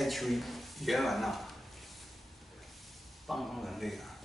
哀求阎王呐，帮帮人类啊，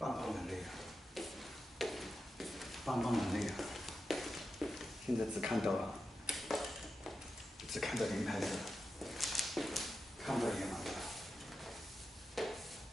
帮帮人类啊，帮帮人类啊！现在只看到了，只看到灵牌的，看不到阎王了。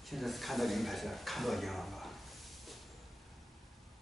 现在是看到灵牌的，看不到阎王了。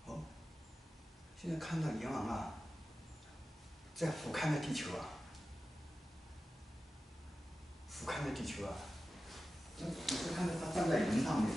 哦，现在看到阎王啊，在俯瞰着地球啊。看着地球啊，有时候看着它站在云上面，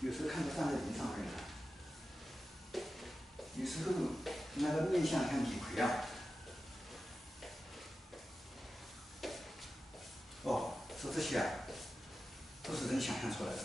有时候看到站在云上面，有时候那个面相像李逵啊。哦，说这些啊，都是人想象出来的，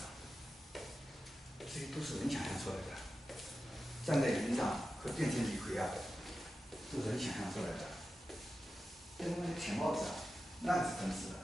这些都是人想象出来的，站在云上和变成李逵啊，都是人想象出来的。这他妈的铁帽子啊，那是真实的，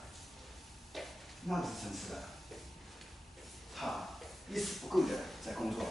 那是真实的。他一丝不苟的在工作，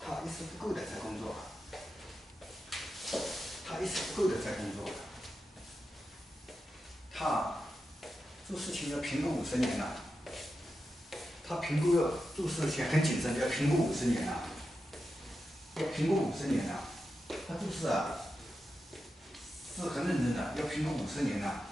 他一丝不苟的在工作，他一丝不苟的在工作。他做事情要评估五十年呐，他评估要做事情很谨慎，要评估五十年呐，要评估五十年呐，他做事啊。是很认真的，要评估五十年呐，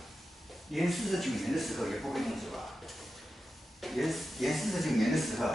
连四十九年的时候也不会动手啊，延延四十九年的时候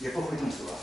也不会动手啊，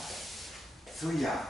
所以啊，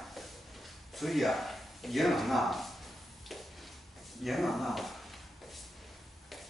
所以啊，阎王啊，阎王啊，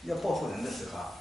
要报复人的时候，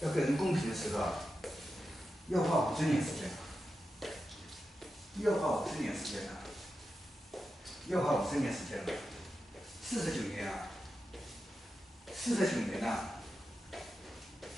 要给人公平的时候，要花五十年时间，要花五十年时间啊，要花五十年时间了。四十九年啊，四十九年呐，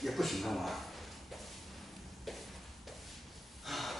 也不行了嘛。啊，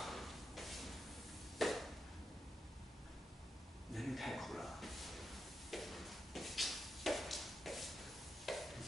人类太苦了，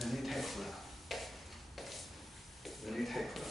人类太苦了，人类太苦了。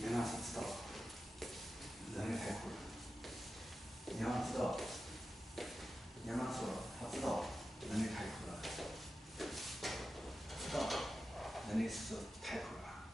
阎王是知道，人类太苦了，阎王知道。阎王说：“他知道人类太苦了，知道。人类是太苦了。”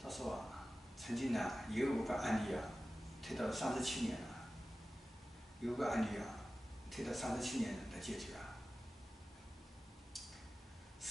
他说啊：“曾经呢，有五个案例啊，推到三十七年了，有个案例啊，推到三十七年才解决，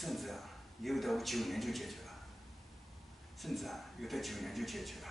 甚至啊，有的九年就解决了，甚至啊，有的九年就解决了。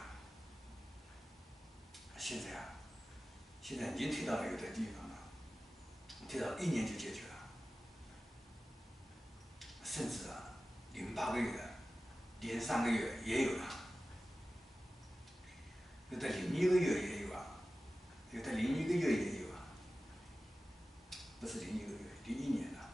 现在啊，现在已经推到了有的地方了。”推到一年就解决了，甚至啊，零八个月的、零三个月也有了，有的零一个月也有啊，不是零一个月，零一年了，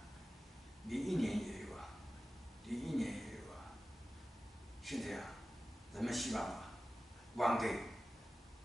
零一年也有啊，零一年也有啊。现在啊，人们希望啊，王队，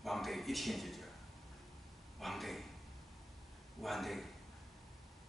王队一天解决，王队，王队。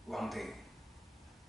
王队，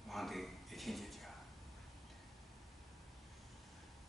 王队一天解决，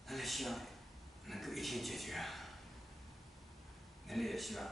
人类希望能够一天解决，人类也希望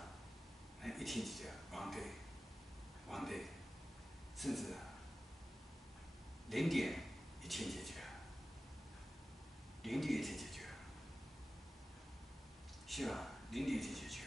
能一天解决王队，王队，甚至零点一天解决，零点一天解决，希望零点一天解决，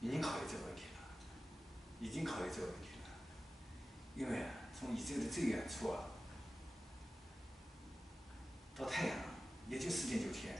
已经考虑这个问题了，已经考虑这个问题了。因为啊从宇宙的最远处啊，到太阳也就四点九天，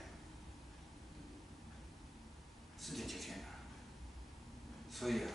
四点九天啊，所以啊，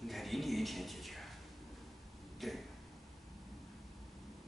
应该零点一天解决，对，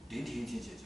零点一天解决，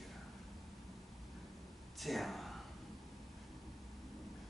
这样啊，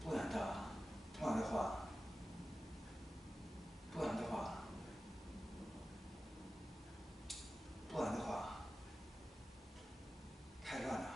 不然的，不然的话，不然的话。不然的话，太乱了，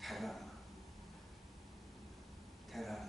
太乱了，太乱了。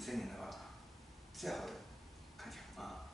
五十年的话，再好的克强啊，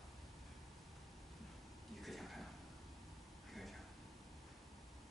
你克强看，克强，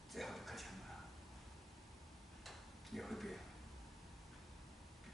再好的克强啊，也会变，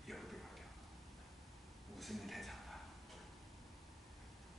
也会变化掉。五十年太长了，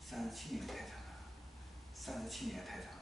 三十七年太长了，三十七年太长了。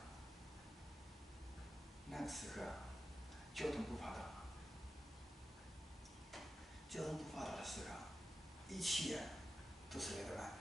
那个时候，交通不发达，交通不发达的时候，一切都是来得慢。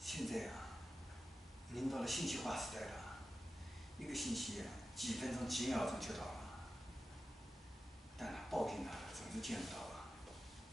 现在啊，临到了信息化时代了，一个信息几分钟、几秒钟就到了。但呢报应呢，总是见不到啊，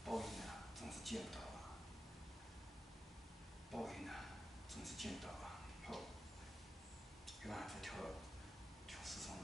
报应呢，总是见不到啊，报应呢，总是见不到啊。好，对吧？再跳跳四声了，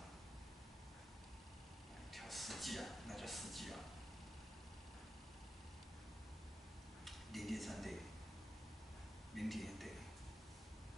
跳四级啊，那叫四级啊。零点三对，零点对，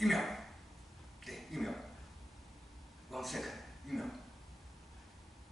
一秒，对，一秒，one second，一秒，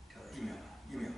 跳到一秒，一秒，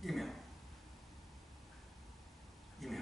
一秒，一秒，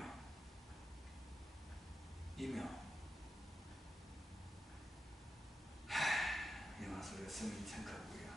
一秒，唉，你妈说的生命诚可贵啊，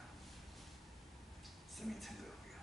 生命诚可贵啊。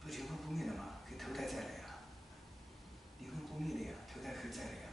不结婚不灭的嘛，可以投胎再来呀。离婚不灭的呀，投胎可以再来呀。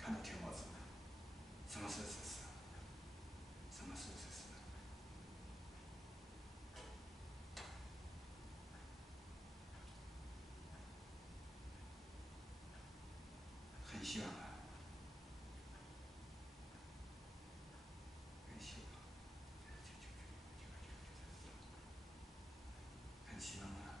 很希望啊，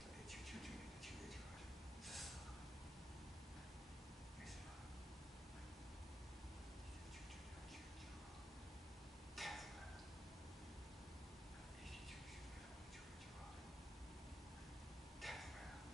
在一九九九年的九月九号出事了，为什么？一九九九年九月九号，太坏了，一九九九年的九月九号，太坏了，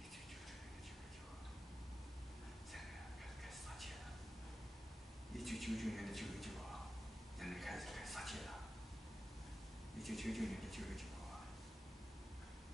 一九九九年的九月九号，人类开始开始杀戒了，一九九九年的九月九号，人类开始开始杀戒了，一九九九年的九月九号啊，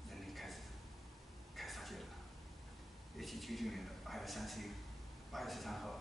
人类开始开杀戒了，一九九九年的八月三十一，八月十三号，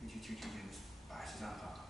一九九九年八月十三号，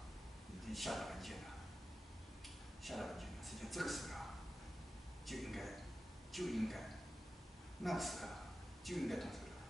已经下达文件了，下达文件了，实际上这个时候啊，就应该就应该，那个时候啊就应该动手了，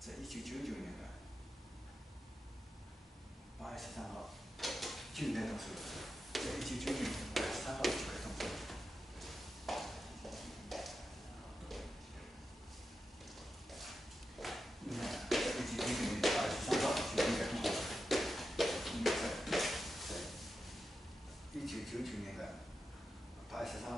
在一九九九年的八月十三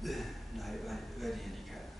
对那一晚晚点离开了，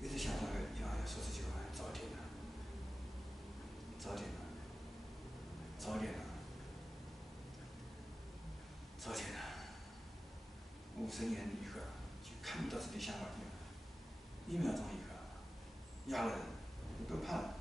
一直想到要要说这句话，早点了，早点了，早点啊，早点了，五十年以后就看不到自己想法了，一秒钟以后压了人，你不怕了，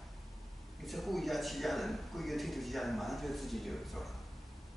你再故意下去压人，故意要推头去压人，马上就自己就走了，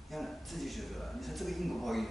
你看自己就走了，你说这个因果报应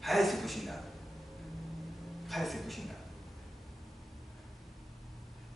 还是不行的。派水不行的。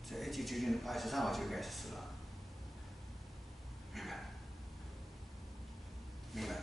在一九九九年八月十三号就该死了，明白？明白？